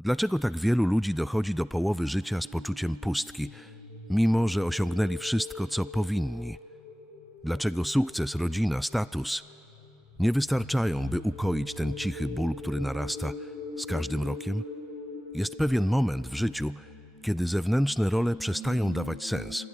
Dlaczego tak wielu ludzi dochodzi do połowy życia z poczuciem pustki, mimo że osiągnęli wszystko, co powinni? Dlaczego sukces, rodzina, status nie wystarczają, by ukoić ten cichy ból, który narasta z każdym rokiem? Jest pewien moment w życiu, kiedy zewnętrzne role przestają dawać sens.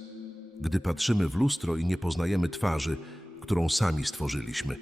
Gdy patrzymy w lustro i nie poznajemy twarzy, którą sami stworzyliśmy.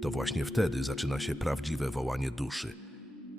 To właśnie wtedy zaczyna się prawdziwe wołanie duszy.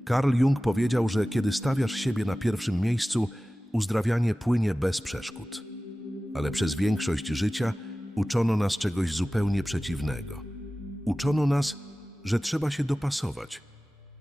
Carl Jung powiedział, że kiedy stawiasz siebie na pierwszym miejscu, uzdrawianie płynie bez przeszkód. Ale przez większość życia uczono nas czegoś zupełnie przeciwnego. Uczono nas, że trzeba się dopasować,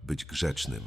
być grzecznym,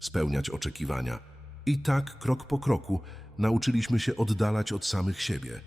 spełniać oczekiwania. I tak, krok po kroku, nauczyliśmy się oddalać od samych siebie.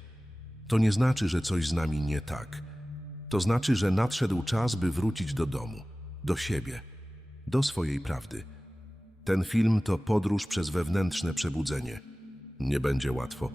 To nie znaczy, że coś z nami nie tak. To znaczy, że nadszedł czas, by wrócić do domu, do siebie, do swojej prawdy. Ten film to podróż przez wewnętrzne przebudzenie. Nie będzie łatwo,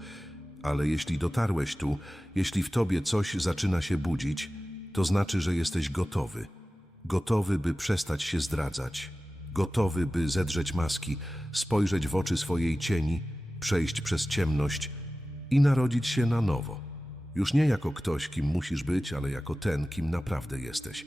ale jeśli dotarłeś tu, jeśli w tobie coś zaczyna się budzić, to znaczy, że jesteś gotowy. Gotowy, by przestać się zdradzać. Gotowy, by zedrzeć maski, spojrzeć w oczy swojej cieni, przejść przez ciemność i narodzić się na nowo. Już nie jako ktoś, kim musisz być, ale jako ten, kim naprawdę jesteś.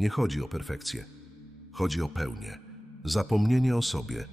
Nie chodzi o perfekcję. Chodzi o pełnię, zapomnienie o sobie,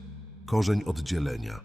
korzeń oddzielenia.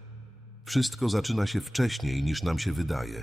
Wszystko zaczyna się wcześniej niż nam się wydaje.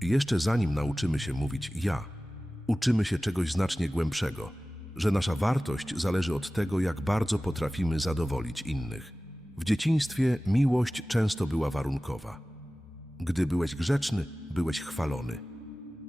Jeszcze zanim nauczymy się mówić ja, uczymy się czegoś znacznie głębszego, że nasza wartość zależy od tego, jak bardzo potrafimy zadowolić innych. W dzieciństwie miłość często była warunkowa. Gdy byłeś grzeczny, byłeś chwalony.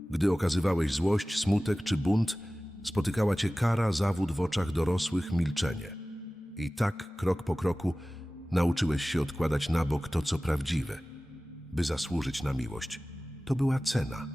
Gdy okazywałeś złość, smutek czy bunt, spotykała cię kara, zawód w oczach dorosłych, milczenie. I tak, krok po kroku, nauczyłeś się odkładać na bok to, co prawdziwe, by zasłużyć na miłość. To była cena.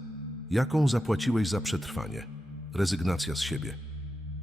Jaką zapłaciłeś za przetrwanie? Rezygnacja z siebie.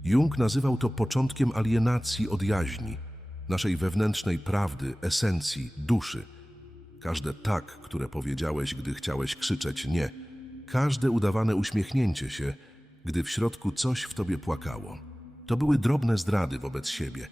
Jung nazywał to początkiem alienacji od jaźni, naszej wewnętrznej prawdy, esencji, duszy. Każde tak, które powiedziałeś, gdy chciałeś krzyczeć nie. Każde udawane uśmiechnięcie się, gdy w środku coś w tobie płakało. To były drobne zdrady wobec siebie.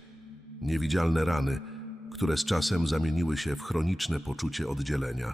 Niewidzialne rany, które z czasem zamieniły się w chroniczne poczucie oddzielenia,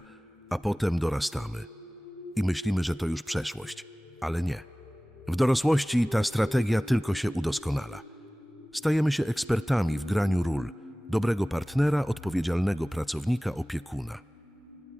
a potem dorastamy i myślimy, że to już przeszłość, ale nie. W dorosłości ta strategia tylko się udoskonala. Stajemy się ekspertami w graniu ról, dobrego partnera, odpowiedzialnego pracownika, opiekuna.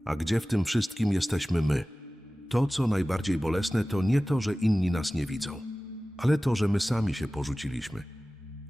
A gdzie w tym wszystkim jesteśmy my? To, co najbardziej bolesne, to nie to, że inni nas nie widzą, ale to, że my sami się porzuciliśmy.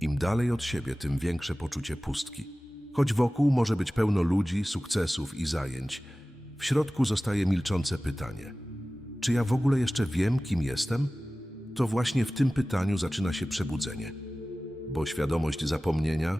Im dalej od siebie, tym większe poczucie pustki. Choć wokół może być pełno ludzi, sukcesów i zajęć, w środku zostaje milczące pytanie: czy ja w ogóle jeszcze wiem, kim jestem? To właśnie w tym pytaniu zaczyna się przebudzenie, bo świadomość zapomnienia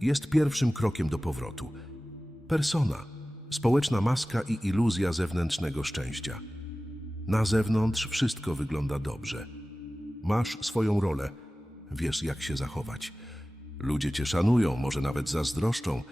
jest pierwszym krokiem do powrotu. Persona, społeczna maska i iluzja zewnętrznego szczęścia. Na zewnątrz wszystko wygląda dobrze. Masz swoją rolę, wiesz jak się zachować. Ludzie cię szanują, może nawet zazdroszczą.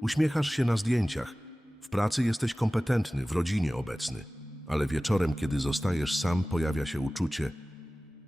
Uśmiechasz się na zdjęciach. W pracy jesteś kompetentny, w rodzinie obecny. Ale wieczorem, kiedy zostajesz sam, pojawia się uczucie,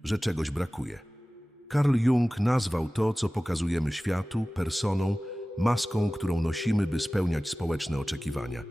że czegoś brakuje. Carl Jung nazwał to, co pokazujemy światu, personą, maską, którą nosimy, by spełniać społeczne oczekiwania.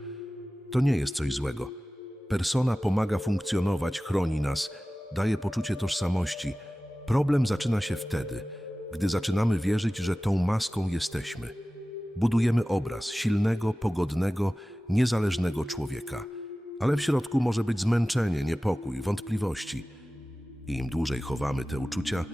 To nie jest coś złego. Persona pomaga funkcjonować, chroni nas, daje poczucie tożsamości. Problem zaczyna się wtedy, gdy zaczynamy wierzyć, że tą maską jesteśmy. Budujemy obraz silnego, pogodnego, niezależnego człowieka. Ale w środku może być zmęczenie, niepokój, wątpliwości. I im dłużej chowamy te uczucia,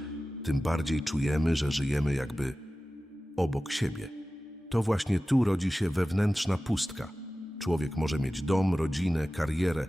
tym bardziej czujemy, że żyjemy jakby obok siebie. To właśnie tu rodzi się wewnętrzna pustka. Człowiek może mieć dom, rodzinę, karierę,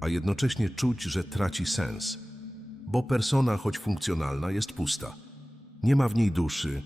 a jednocześnie czuć, że traci sens. Bo persona, choć funkcjonalna, jest pusta. Nie ma w niej duszy,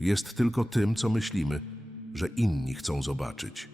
jest tylko tym, co myślimy, że inni chcą zobaczyć.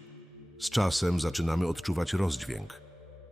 Z czasem zaczynamy odczuwać rozdźwięk.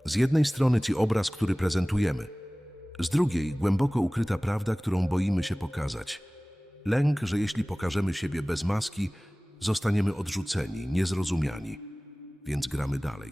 Z jednej strony ci obraz, który prezentujemy, z drugiej głęboko ukryta prawda, którą boimy się pokazać. Lęk, że jeśli pokażemy siebie bez maski, zostaniemy odrzuceni, niezrozumiani, więc gramy dalej.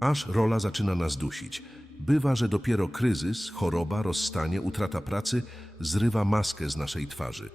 Aż rola zaczyna nas dusić. Bywa, że dopiero kryzys, choroba, rozstanie, utrata pracy zrywa maskę z naszej twarzy.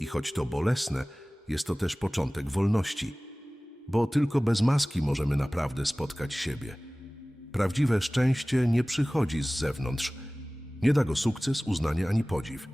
I choć to bolesne, jest to też początek wolności. bo tylko bez maski możemy naprawdę spotkać siebie. Prawdziwe szczęście nie przychodzi z zewnątrz. Nie da go sukces, uznanie ani podziw.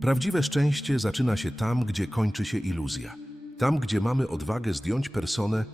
Prawdziwe szczęście zaczyna się tam, gdzie kończy się iluzja. Tam, gdzie mamy odwagę zdjąć personę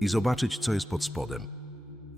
i zobaczyć, co jest pod spodem.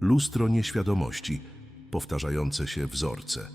Lustro nieświadomości, powtarzające się wzorce.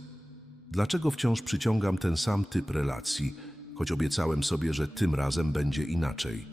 Dlaczego wciąż przyciągam ten sam typ relacji, choć obiecałem sobie, że tym razem będzie inaczej?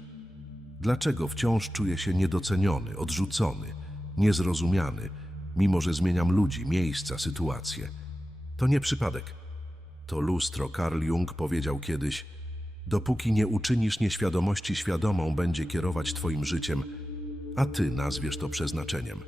Dlaczego wciąż czuję się niedoceniony, odrzucony, niezrozumiany, mimo że zmieniam ludzi, miejsca, sytuacje? To nie przypadek. To lustro Carl Jung powiedział kiedyś: Dopóki nie uczynisz nieświadomości świadomą, będzie kierować Twoim życiem, a Ty nazwiesz to przeznaczeniem.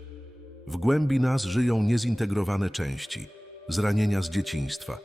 W głębi nas żyją niezintegrowane części, zranienia z dzieciństwa,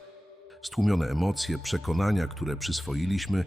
stłumione emocje, przekonania, które przyswoiliśmy,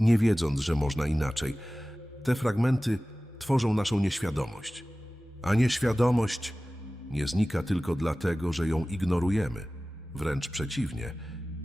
nie wiedząc, że można inaczej. Te fragmenty tworzą naszą nieświadomość. A nieświadomość nie znika tylko dlatego, że ją ignorujemy. Wręcz przeciwnie,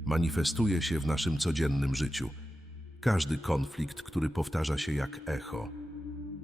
manifestuje się w naszym codziennym życiu. Każdy konflikt, który powtarza się jak echo.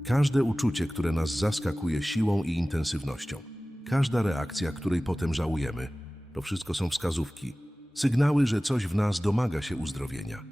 Każde uczucie, które nas zaskakuje siłą i intensywnością. Każda reakcja, której potem żałujemy. To wszystko są wskazówki. Sygnały, że coś w nas domaga się uzdrowienia.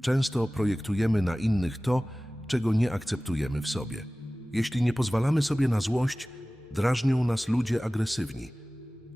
Często projektujemy na innych to, czego nie akceptujemy w sobie. Jeśli nie pozwalamy sobie na złość, drażnią nas ludzie agresywni.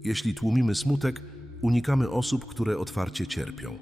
Jeśli tłumimy smutek, unikamy osób, które otwarcie cierpią.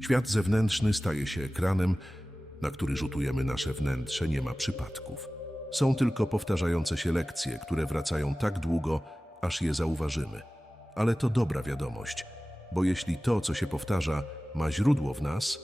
Świat zewnętrzny staje się ekranem, na który rzutujemy nasze wnętrze, nie ma przypadków. Są tylko powtarzające się lekcje, które wracają tak długo, aż je zauważymy. Ale to dobra wiadomość, bo jeśli to, co się powtarza, ma źródło w nas,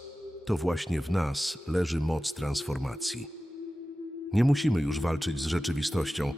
to właśnie w nas leży moc transformacji. Nie musimy już walczyć z rzeczywistością.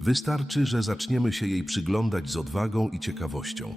Wystarczy, że zaczniemy się jej przyglądać z odwagą i ciekawością.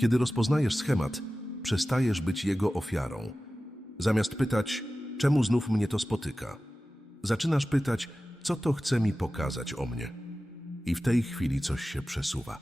Kiedy rozpoznajesz schemat, przestajesz być jego ofiarą. Zamiast pytać, czemu znów mnie to spotyka, zaczynasz pytać, co to chce mi pokazać o mnie. I w tej chwili coś się przesuwa,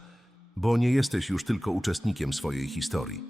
bo nie jesteś już tylko uczestnikiem swojej historii.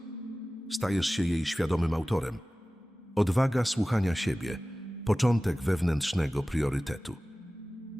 Stajesz się jej świadomym autorem. Odwaga słuchania siebie, początek wewnętrznego priorytetu.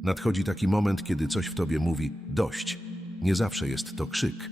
Nadchodzi taki moment, kiedy coś w tobie mówi dość. Nie zawsze jest to krzyk.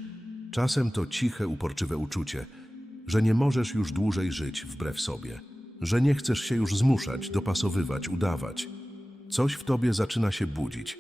Czasem to ciche, uporczywe uczucie, że nie możesz już dłużej żyć wbrew sobie, że nie chcesz się już zmuszać, dopasowywać, udawać. Coś w tobie zaczyna się budzić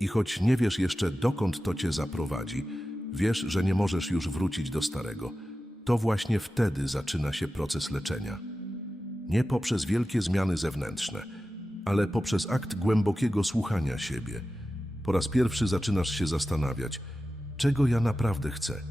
i choć nie wiesz jeszcze dokąd to cię zaprowadzi, wiesz, że nie możesz już wrócić do starego. To właśnie wtedy zaczyna się proces leczenia. Nie poprzez wielkie zmiany zewnętrzne, ale poprzez akt głębokiego słuchania siebie. Po raz pierwszy zaczynasz się zastanawiać, czego ja naprawdę chcę,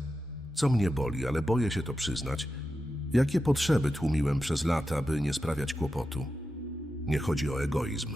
co mnie boli, ale boję się to przyznać, jakie potrzeby tłumiłem przez lata, by nie sprawiać kłopotu. Nie chodzi o egoizm.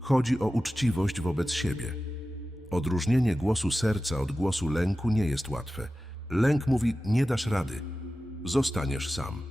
Chodzi o uczciwość wobec siebie. Odróżnienie głosu serca od głosu lęku nie jest łatwe. Lęk mówi: Nie dasz rady, zostaniesz sam,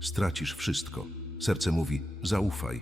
stracisz wszystko. Serce mówi: Zaufaj,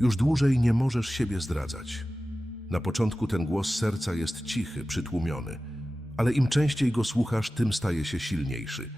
już dłużej nie możesz siebie zdradzać. Na początku ten głos serca jest cichy, przytłumiony, ale im częściej go słuchasz, tym staje się silniejszy.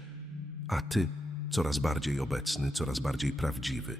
A ty coraz bardziej obecny, coraz bardziej prawdziwy.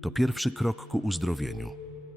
To pierwszy krok ku uzdrowieniu.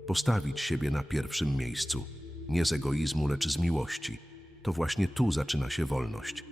Postawić siebie na pierwszym miejscu, nie z egoizmu, lecz z miłości. To właśnie tu zaczyna się wolność.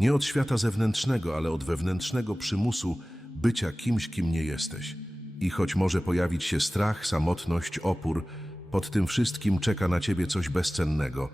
Nie od świata zewnętrznego, ale od wewnętrznego przymusu bycia kimś, kim nie jesteś. I choć może pojawić się strach, samotność, opór, pod tym wszystkim czeka na ciebie coś bezcennego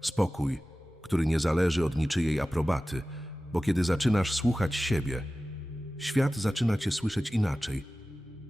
spokój, który nie zależy od niczyjej aprobaty, bo kiedy zaczynasz słuchać siebie, świat zaczyna cię słyszeć inaczej.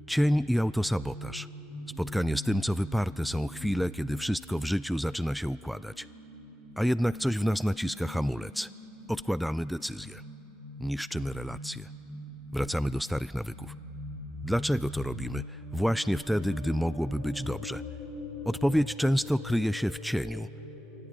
Cień i autosabotaż. Spotkanie z tym, co wyparte są chwile, kiedy wszystko w życiu zaczyna się układać. A jednak coś w nas naciska hamulec. Odkładamy decyzję. Niszczymy relacje. Wracamy do starych nawyków. Dlaczego to robimy? Właśnie wtedy, gdy mogłoby być dobrze. Odpowiedź często kryje się w cieniu.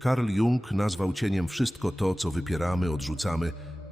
Carl Jung nazwał cieniem wszystko to, co wypieramy, odrzucamy,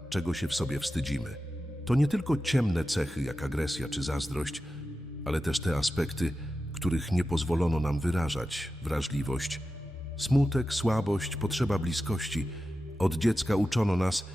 czego się w sobie wstydzimy. To nie tylko ciemne cechy, jak agresja czy zazdrość, ale też te aspekty, których nie pozwolono nam wyrażać wrażliwość, smutek, słabość, potrzeba bliskości. Od dziecka uczono nas,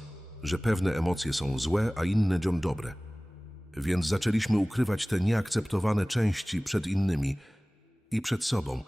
że pewne emocje są złe, a inne dzią dobre. Więc zaczęliśmy ukrywać te nieakceptowane części przed innymi i przed sobą,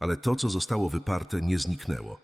Ale to, co zostało wyparte, nie zniknęło.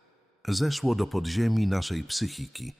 Zeszło do podziemi naszej psychiki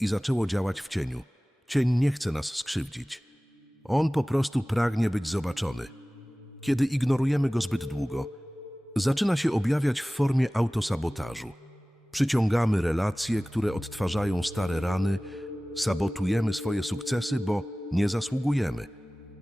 i zaczęło działać w cieniu. Cień nie chce nas skrzywdzić. On po prostu pragnie być zobaczony. Kiedy ignorujemy go zbyt długo, zaczyna się objawiać w formie autosabotażu. Przyciągamy relacje, które odtwarzają stare rany, sabotujemy swoje sukcesy, bo nie zasługujemy.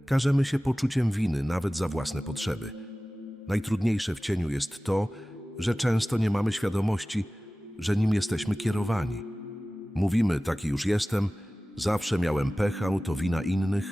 Karzemy się poczuciem winy nawet za własne potrzeby. Najtrudniejsze w cieniu jest to, że często nie mamy świadomości, że nim jesteśmy kierowani. Mówimy, taki już jestem, zawsze miałem pecha, to wina innych,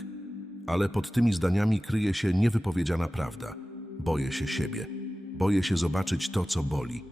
ale pod tymi zdaniami kryje się niewypowiedziana prawda. Boję się siebie. Boję się zobaczyć to, co boli.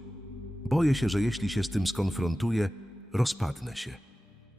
Boję się, że jeśli się z tym skonfrontuję, rozpadnę się.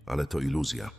Ale to iluzja.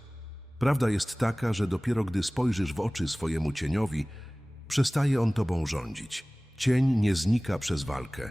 Prawda jest taka, że dopiero gdy spojrzysz w oczy swojemu cieniowi, przestaje on tobą rządzić. Cień nie znika przez walkę,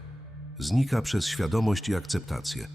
znika przez świadomość i akceptację.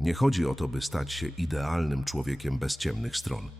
Nie chodzi o to, by stać się idealnym człowiekiem bez ciemnych stron.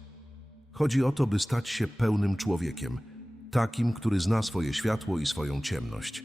Chodzi o to, by stać się pełnym człowiekiem, takim, który zna swoje światło i swoją ciemność.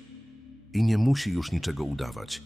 I nie musi już niczego udawać.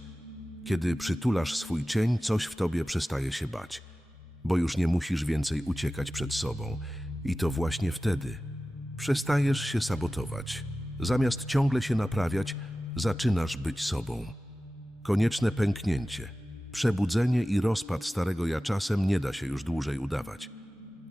Kiedy przytulasz swój cień, coś w tobie przestaje się bać, bo już nie musisz więcej uciekać przed sobą. I to właśnie wtedy przestajesz się sabotować. Zamiast ciągle się naprawiać, zaczynasz być sobą. Konieczne pęknięcie, przebudzenie i rozpad starego ja czasem nie da się już dłużej udawać.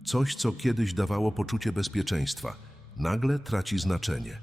Coś, co kiedyś dawało poczucie bezpieczeństwa, nagle traci znaczenie.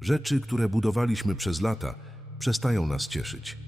Rzeczy, które budowaliśmy przez lata, przestają nas cieszyć.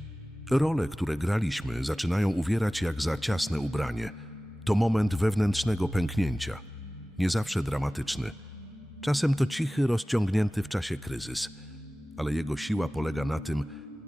Role, które graliśmy, zaczynają uwierać jak za ciasne ubranie. To moment wewnętrznego pęknięcia. Nie zawsze dramatyczny. Czasem to cichy, rozciągnięty w czasie kryzys, ale jego siła polega na tym,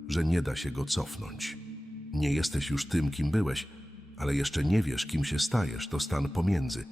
że nie da się go cofnąć. Nie jesteś już tym, kim byłeś, ale jeszcze nie wiesz, kim się stajesz, to stan pomiędzy.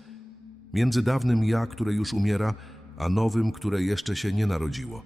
Między dawnym ja, które już umiera, a nowym, które jeszcze się nie narodziło.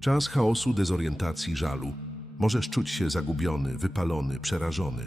Czas chaosu, dezorientacji, żalu. Możesz czuć się zagubiony, wypalony, przerażony.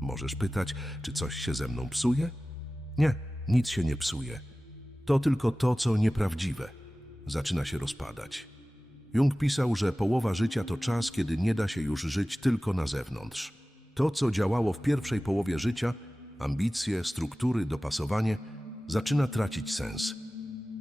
Możesz pytać, czy coś się ze mną psuje? Nie, nic się nie psuje. To tylko to, co nieprawdziwe. Zaczyna się rozpadać. Jung pisał, że połowa życia to czas, kiedy nie da się już żyć tylko na zewnątrz. To, co działało w pierwszej połowie życia, ambicje, struktury, dopasowanie, zaczyna tracić sens,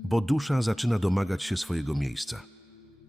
bo dusza zaczyna domagać się swojego miejsca.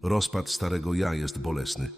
Rozpad starego ja jest bolesny,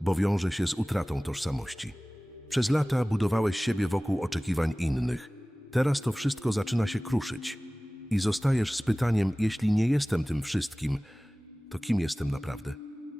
bo wiąże się z utratą tożsamości. Przez lata budowałeś siebie wokół oczekiwań innych. Teraz to wszystko zaczyna się kruszyć. I zostajesz z pytaniem, jeśli nie jestem tym wszystkim, to kim jestem naprawdę?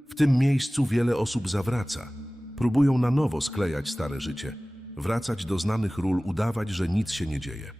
W tym miejscu wiele osób zawraca. Próbują na nowo sklejać stare życie, wracać do znanych ról, udawać, że nic się nie dzieje.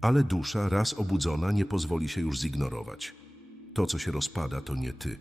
Ale dusza, raz obudzona, nie pozwoli się już zignorować. To, co się rozpada, to nie ty,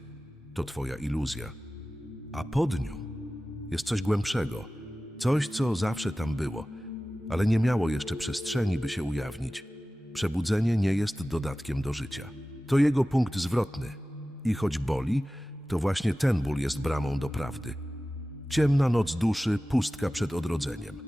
to twoja iluzja. A pod nią jest coś głębszego, coś, co zawsze tam było, ale nie miało jeszcze przestrzeni, by się ujawnić. Przebudzenie nie jest dodatkiem do życia. To jego punkt zwrotny. I choć boli, to właśnie ten ból jest bramą do prawdy. Ciemna noc duszy, pustka przed odrodzeniem.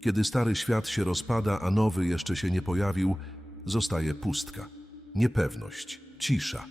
Kiedy stary świat się rozpada, a nowy jeszcze się nie pojawił, zostaje pustka. Niepewność, cisza.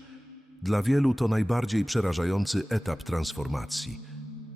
Dla wielu to najbardziej przerażający etap transformacji,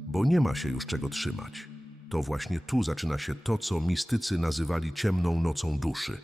bo nie ma się już czego trzymać. To właśnie tu zaczyna się to, co mistycy nazywali ciemną nocą duszy.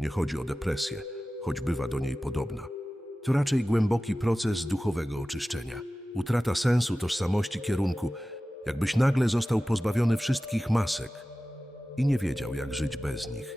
Nie chodzi o depresję, choć bywa do niej podobna. To raczej głęboki proces duchowego oczyszczenia. Utrata sensu, tożsamości, kierunku, jakbyś nagle został pozbawiony wszystkich masek i nie wiedział, jak żyć bez nich.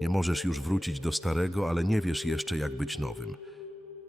Nie możesz już wrócić do starego, ale nie wiesz jeszcze, jak być nowym.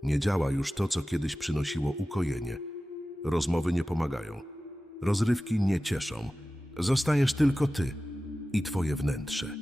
Nie działa już to, co kiedyś przynosiło ukojenie. Rozmowy nie pomagają. Rozrywki nie cieszą. Zostajesz tylko ty i twoje wnętrze.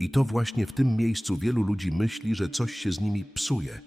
I to właśnie w tym miejscu wielu ludzi myśli, że coś się z nimi psuje.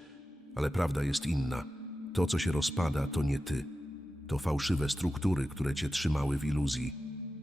Ale prawda jest inna. To, co się rozpada, to nie ty. To fałszywe struktury, które cię trzymały w iluzji.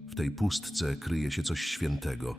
W tej pustce kryje się coś świętego.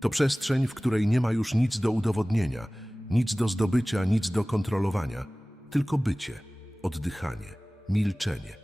To przestrzeń, w której nie ma już nic do udowodnienia, nic do zdobycia, nic do kontrolowania, tylko bycie, oddychanie, milczenie.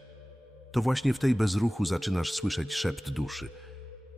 To właśnie w tej bezruchu zaczynasz słyszeć szept duszy.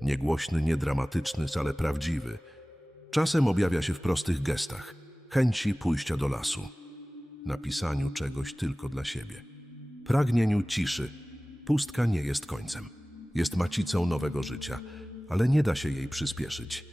Niegłośny, niedramatyczny, ale prawdziwy. Czasem objawia się w prostych gestach, chęci pójścia do lasu, napisaniu czegoś tylko dla siebie, pragnieniu ciszy. Pustka nie jest końcem. Jest macicą nowego życia, ale nie da się jej przyspieszyć.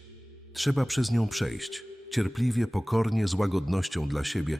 Trzeba przez nią przejść, cierpliwie, pokornie, z łagodnością dla siebie,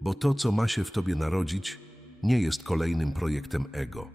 bo to, co ma się w tobie narodzić, nie jest kolejnym projektem ego.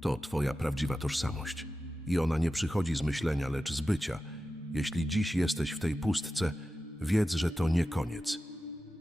To twoja prawdziwa tożsamość. I ona nie przychodzi z myślenia, lecz z bycia. Jeśli dziś jesteś w tej pustce, wiedz, że to nie koniec.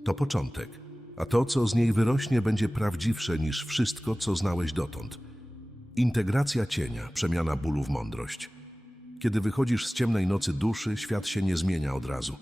To początek, a to, co z niej wyrośnie, będzie prawdziwsze niż wszystko, co znałeś dotąd. Integracja cienia, przemiana bólu w mądrość. Kiedy wychodzisz z ciemnej nocy duszy, świat się nie zmienia od razu.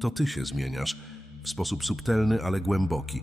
To ty się zmieniasz w sposób subtelny, ale głęboki.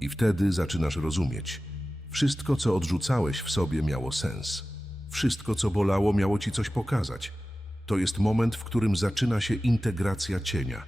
I wtedy zaczynasz rozumieć. Wszystko, co odrzucałeś w sobie, miało sens. Wszystko, co bolało, miało ci coś pokazać. To jest moment, w którym zaczyna się integracja cienia.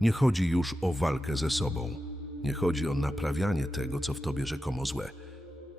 Nie chodzi już o walkę ze sobą. Nie chodzi o naprawianie tego, co w tobie rzekomo złe.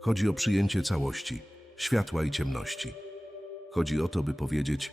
Chodzi o przyjęcie całości, światła i ciemności. Chodzi o to, by powiedzieć: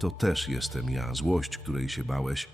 To też jestem ja, złość, której się bałeś,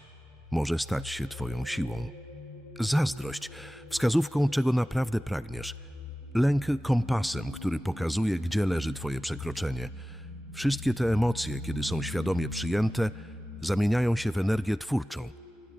może stać się Twoją siłą. Zazdrość, wskazówką, czego naprawdę pragniesz. Lęk kompasem, który pokazuje, gdzie leży Twoje przekroczenie. Wszystkie te emocje, kiedy są świadomie przyjęte, zamieniają się w energię twórczą,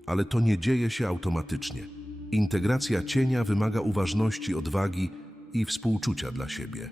ale to nie dzieje się automatycznie. Integracja cienia wymaga uważności, odwagi i współczucia dla siebie.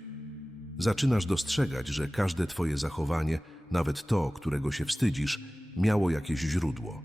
Zaczynasz dostrzegać, że każde Twoje zachowanie, nawet to, którego się wstydzisz, miało jakieś źródło.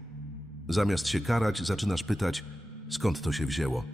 Zamiast się karać, zaczynasz pytać, skąd to się wzięło,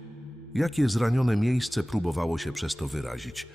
jakie zranione miejsce próbowało się przez to wyrazić.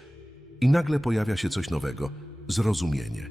I nagle pojawia się coś nowego zrozumienie,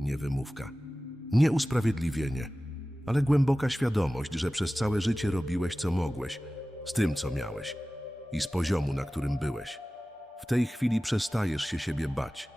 nie wymówka, nie usprawiedliwienie, ale głęboka świadomość, że przez całe życie robiłeś co mogłeś, z tym co miałeś i z poziomu, na którym byłeś. W tej chwili przestajesz się siebie bać,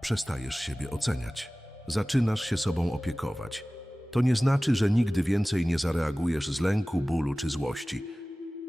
przestajesz siebie oceniać, zaczynasz się sobą opiekować. To nie znaczy, że nigdy więcej nie zareagujesz z lęku, bólu czy złości.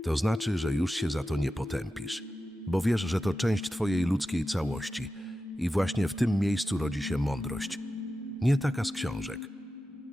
To znaczy, że już się za to nie potępisz, bo wiesz, że to część Twojej ludzkiej całości i właśnie w tym miejscu rodzi się mądrość. Nie taka z książek,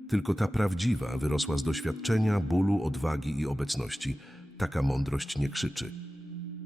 tylko ta prawdziwa wyrosła z doświadczenia, bólu, odwagi i obecności. Taka mądrość nie krzyczy.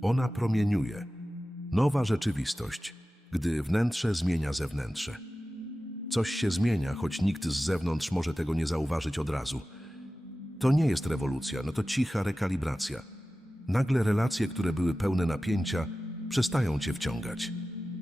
Ona promieniuje. Nowa rzeczywistość, gdy wnętrze zmienia zewnętrze. Coś się zmienia, choć nikt z zewnątrz może tego nie zauważyć od razu. To nie jest rewolucja, no to cicha rekalibracja. Nagle relacje, które były pełne napięcia, przestają cię wciągać.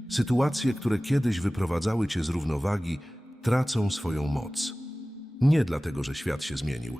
Sytuacje, które kiedyś wyprowadzały cię z równowagi, tracą swoją moc. Nie dlatego, że świat się zmienił,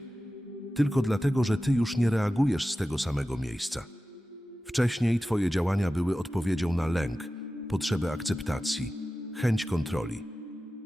tylko dlatego, że ty już nie reagujesz z tego samego miejsca. Wcześniej twoje działania były odpowiedzią na lęk, potrzebę akceptacji, chęć kontroli.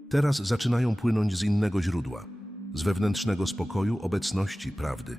Teraz zaczynają płynąć z innego źródła, z wewnętrznego spokoju, obecności, prawdy.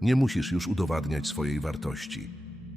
Nie musisz już udowadniać swojej wartości.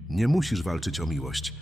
Nie musisz walczyć o miłość.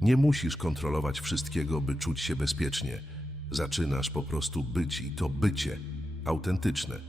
Nie musisz kontrolować wszystkiego, by czuć się bezpiecznie. Zaczynasz po prostu być i to bycie autentyczne,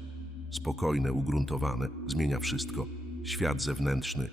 spokojne, ugruntowane, zmienia wszystko. Świat zewnętrzny.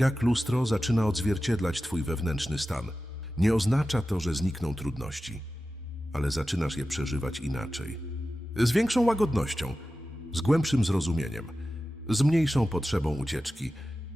Jak lustro zaczyna odzwierciedlać twój wewnętrzny stan. Nie oznacza to, że znikną trudności ale zaczynasz je przeżywać inaczej. Z większą łagodnością, z głębszym zrozumieniem, z mniejszą potrzebą ucieczki.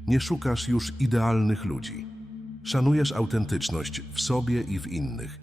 Nie szukasz już idealnych ludzi. Szanujesz autentyczność w sobie i w innych.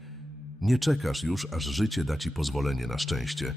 Nie czekasz już, aż życie da ci pozwolenie na szczęście.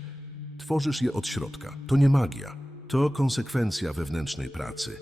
Tworzysz je od środka. To nie magia. To konsekwencja wewnętrznej pracy,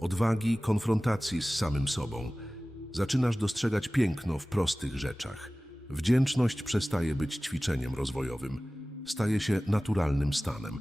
odwagi, konfrontacji z samym sobą. Zaczynasz dostrzegać piękno w prostych rzeczach. Wdzięczność przestaje być ćwiczeniem rozwojowym, staje się naturalnym stanem.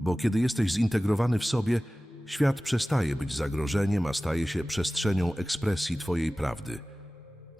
Bo kiedy jesteś zintegrowany w sobie, świat przestaje być zagrożeniem, a staje się przestrzenią ekspresji Twojej prawdy.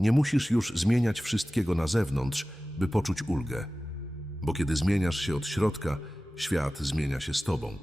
Nie musisz już zmieniać wszystkiego na zewnątrz, by poczuć ulgę. Bo kiedy zmieniasz się od środka, świat zmienia się z Tobą.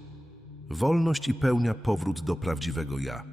Wolność i pełnia powrót do prawdziwego ja.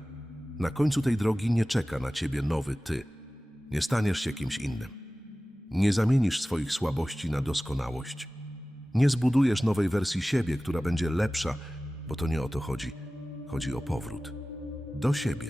Na końcu tej drogi nie czeka na Ciebie nowy Ty. Nie staniesz się kimś innym. Nie zamienisz swoich słabości na doskonałość. Nie zbudujesz nowej wersji siebie, która będzie lepsza, bo to nie o to chodzi. Chodzi o powrót. Do siebie.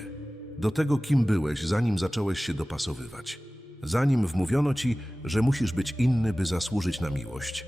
Do tego, kim byłeś, zanim zacząłeś się dopasowywać. Zanim wmówiono ci, że musisz być inny, by zasłużyć na miłość.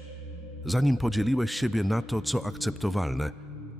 Zanim podzieliłeś siebie na to, co akceptowalne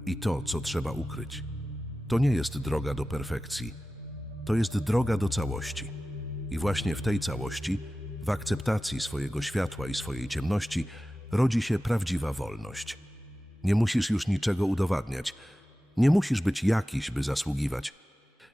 i to, co trzeba ukryć. To nie jest droga do perfekcji. To jest droga do całości. I właśnie w tej całości W akceptacji swojego światła i swojej ciemności rodzi się prawdziwa wolność. Nie musisz już niczego udowadniać. Nie musisz być jakiś, by zasługiwać.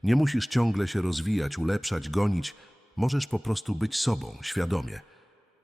Nie musisz ciągle się rozwijać, ulepszać, gonić. Możesz po prostu być sobą, świadomie.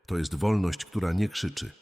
To jest wolność, która nie krzyczy.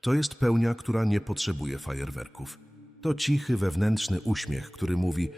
To jest pełnia, która nie potrzebuje fajerwerków. To cichy, wewnętrzny uśmiech, który mówi: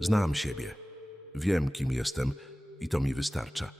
Znam siebie, wiem, kim jestem i to mi wystarcza.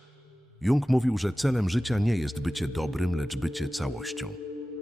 Jung mówił, że celem życia nie jest bycie dobrym, lecz bycie całością.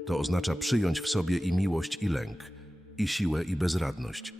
To oznacza przyjąć w sobie i miłość, i lęk, i siłę, i bezradność.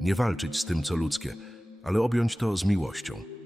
Nie walczyć z tym, co ludzkie, ale objąć to z miłością.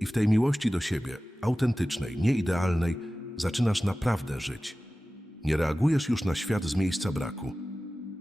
I w tej miłości do siebie, autentycznej, nieidealnej, zaczynasz naprawdę żyć. Nie reagujesz już na świat z miejsca braku.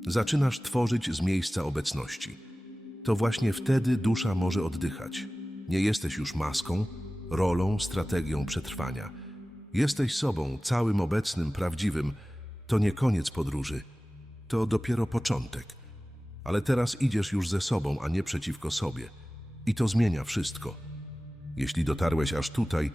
Zaczynasz tworzyć z miejsca obecności. To właśnie wtedy dusza może oddychać. Nie jesteś już maską, rolą, strategią przetrwania. Jesteś sobą, całym obecnym, prawdziwym. To nie koniec podróży. To dopiero początek. Ale teraz idziesz już ze sobą, a nie przeciwko sobie. I to zmienia wszystko. Jeśli dotarłeś aż tutaj,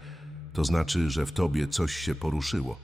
to znaczy, że w tobie coś się poruszyło.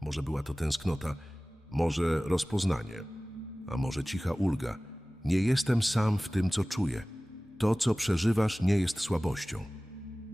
Może była to tęsknota, może rozpoznanie, a może cicha ulga. Nie jestem sam w tym, co czuję. To, co przeżywasz, nie jest słabością.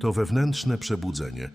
To wewnętrzne przebudzenie,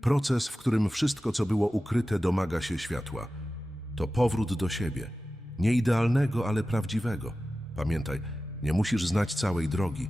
proces, w którym wszystko, co było ukryte, domaga się światła. To powrót do siebie, nie idealnego, ale prawdziwego. Pamiętaj, nie musisz znać całej drogi.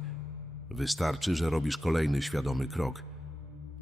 Wystarczy, że robisz kolejny świadomy krok.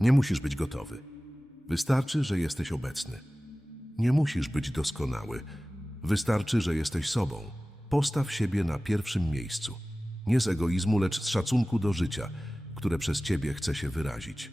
Nie musisz być gotowy. Wystarczy, że jesteś obecny. Nie musisz być doskonały. Wystarczy, że jesteś sobą. Postaw siebie na pierwszym miejscu. Nie z egoizmu, lecz z szacunku do życia, które przez ciebie chce się wyrazić.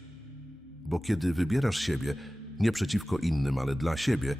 Bo kiedy wybierasz siebie, nie przeciwko innym, ale dla siebie,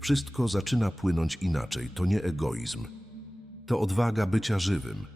wszystko zaczyna płynąć inaczej. To nie egoizm. To odwaga bycia żywym.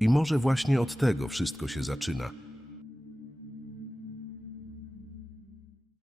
I może właśnie od tego wszystko się zaczyna –